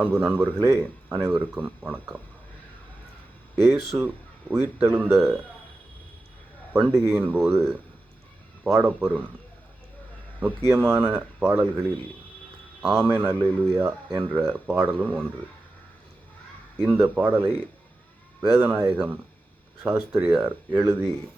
அன்பு நண்பர்களே அனைவருக்கும் வணக்கம். இயேசு உயிர்த்தெழுந்த பண்டிகையின் போது பாடப்பெறும் முக்கியமான பாடல்களில் ஆமே அல்லேலூயா என்ற பாடலும் ஒன்று. இந்த பாடலை வேதநாயகம் சாஸ்திரியார் எழுதி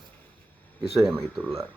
இசையமைத்துள்ளார்.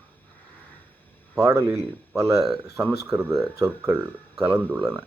பாடலில் பல சமஸ்கிருத சொற்கள் கலந்துள்ளன.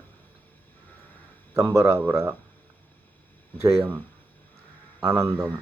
தம்பராபுரா ஜெயம் அனந்தம்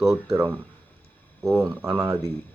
தோத்திரம் ஓம் அனாதி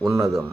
உன்னதம்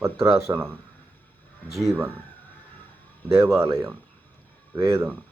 பத்ராசனம் ஜீவன் தேவாலயம் வேதம்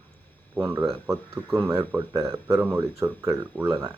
போன்ற பத்துக்கும் மேற்பட்ட பிறமொழி சொற்கள் உள்ளன.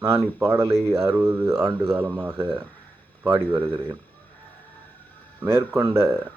நான் இப்பாடலை அறுபது ஆண்டு காலமாக பாடி வருகிறேன். மேற்கொண்ட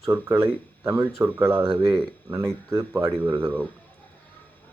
சொற்களை தமிழ் சொற்களாகவே நினைத்து பாடி வருகிறோம்.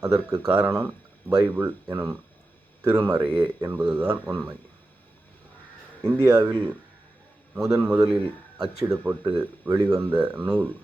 அதற்கு காரணம் பைபிள் எனும் திருமறையே என்பதுதான் உண்மை. இந்தியாவில் முதன் முதலில் அச்சிடப்பட்டு வெளிவந்த நூல்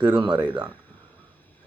திருமறைதான்.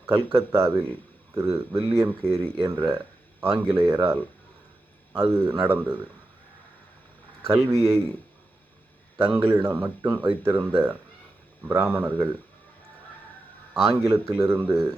கல்கத்தாவில் திரு வில்லியம் கேரி என்ற ஆங்கிலேயரால் அது நடந்தது. கல்வியை தங்களிடம் மட்டும் வைத்திருந்த பிராமணர்கள் ஆங்கிலத்திலிருந்து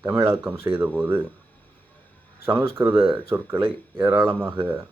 தமிழாக்கம் செய்தபோது சமஸ்கிருத சொற்களை ஏராளமாக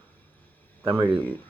தமிழில்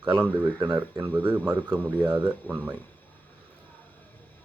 கலந்து விட்டனர் என்பது மறுக்க முடியாத உண்மை.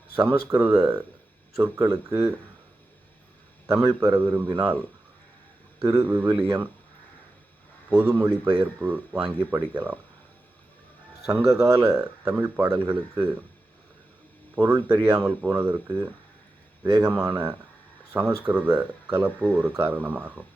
சமஸ்கிருத சொற்களுக்கு தமிழ் பெற விரும்பினால் திரு விவிலியம் பொது வாங்கி படிக்கலாம். சங்ககால தமிழ் பாடல்களுக்கு பொருள் தெரியாமல் போனதற்கு வேகமான சமஸ்கிருத கலப்பு ஒரு காரணமாகும்.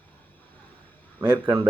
மேற்கண்ட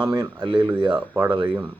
ஆமீன் அல்லேலுயா பாடலையும்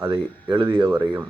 அதை எழுதியவரையும்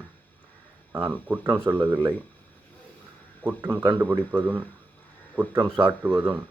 நான் குற்றம் சொல்லவில்லை. குற்றம் கண்டுபிடிப்பதும் குற்றம் சாட்டுவதும்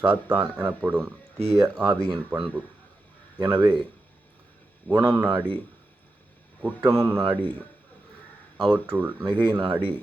சாத்தான் எனப்படும் தீய ஆவியின் பண்பு. எனவே குணம் நாடி குற்றமும் நாடி அவற்றுள் மிகை நாடி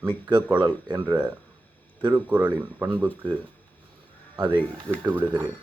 மிக்க குழல் என்ற திருக்குறளின் பண்புக்கு அதை விட்டுவிடுகிறேன்.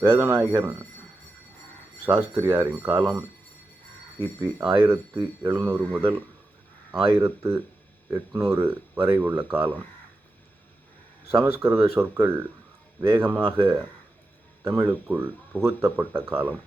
வேதநாயகன் சாஸ்திரியாரின் காலம் கிபி ஆயிரத்து எழுநூறு முதல் ஆயிரத்து எட்நூறு வரை உள்ள காலம். சமஸ்கிருத சொற்கள் வேகமாக தமிழுக்குள் புகுத்தப்பட்ட காலம்.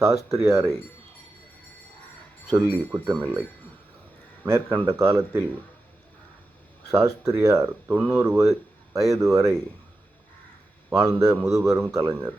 சாஸ்திரியாரை சொல்லி குற்றமில்லை. மேற்கண்ட காலத்தில் சாஸ்திரியார் தொண்ணூறு வயது வரை வாழ்ந்த முதுபெரும் கலைஞர்.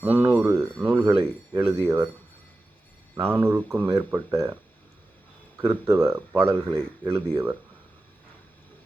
முன்னூறு நூல்களை எழுதியவர். நானூறுக்கும் மேற்பட்ட கிறித்தவ பாடல்களை எழுதியவர்.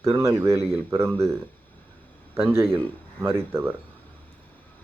திருநெல்வேலியில் பிறந்து தஞ்சையில் மறித்தவர்.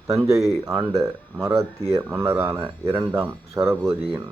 தஞ்சையை ஆண்ட மராத்திய மன்னரான இரண்டாம் சரபோஜியின்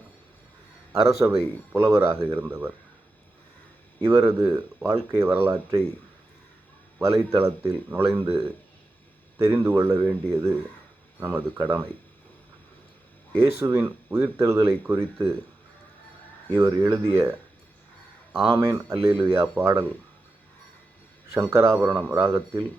அரசவை புலவராக இருந்தவர். இவரது வாழ்க்கை வரலாற்றை வலைத்தளத்தில் நுழைந்து தெரிந்து கொள்ள வேண்டியது நமது கடமை. இயேசுவின் உயிர்த்தெழுதலை குறித்து இவர் எழுதிய ஆமேன் அல்லேலுயா பாடல் சங்கராபரணம் ராகத்தில்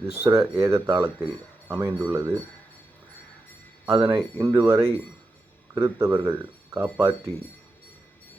விஸ்ர ஏகத்தாளத்தில் அமைந்துள்ளது. அதனை இன்று வரை கிறித்தவர்கள் காப்பாற்றி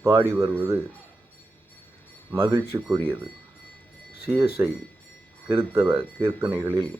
பாடி வருவது மகிழ்ச்சிக்குரியது. சிஎஸ்ஐ கிறித்தவ கீர்த்தனைகளில்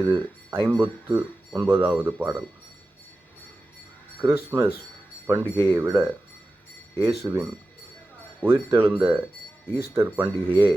இது ஐம்பத்து ஒன்பதாவது பாடல். கிறிஸ்மஸ் பண்டிகையை விட இயேசுவின் உயிர்த்தெழுந்த ஈஸ்டர் பண்டிகையே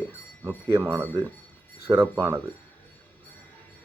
முக்கியமானது சிறப்பானது.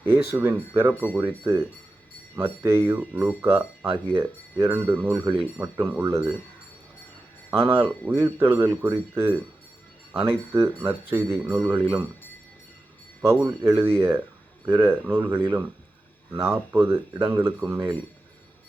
இயேசுவின் பிறப்பு குறித்து மத்தேயு லூக்கா ஆகிய இரண்டு நூல்களில் மட்டும் உள்ளது. ஆனால் உயிர்த்தெழுதல் குறித்து அனைத்து நற்செய்தி நூல்களிலும் பவுல் எழுதிய பிற நூல்களிலும் நாற்பது இடங்களுக்கும் மேல்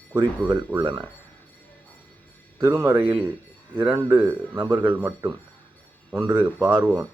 குறிப்புகள் உள்ளன. திருமறையில் இரண்டு நபர்கள் மட்டும் ஒன்று பார்வோன்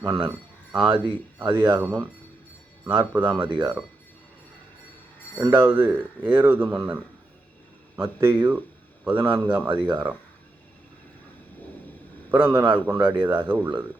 மன்னன் ஆதி ஆதியாகமும் நாற்பதாம் அதிகாரம். ரெண்டாவது ஏரோது மன்னன் மத்தேயு பதினான்காம் அதிகாரம். பிறந்த நாள் கொண்டாடியதாக உள்ளது.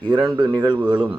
இரண்டு நிகழ்வுகளும்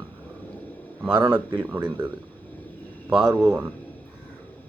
மரணத்தில் முடிந்தது. பார்வோன்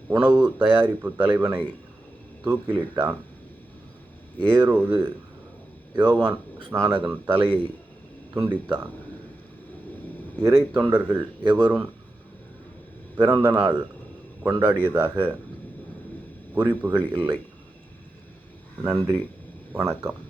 உணவு தயாரிப்பு தலைவனை தூக்கிலிட்டான். ஏரோது யோவான் ஸ்நானகன் தலையை துண்டித்தான். இறை தொண்டர்கள் எவரும் பிறந்த நாள் கொண்டாடியதாக குறிப்புகள் இல்லை. நன்றி வணக்கம்.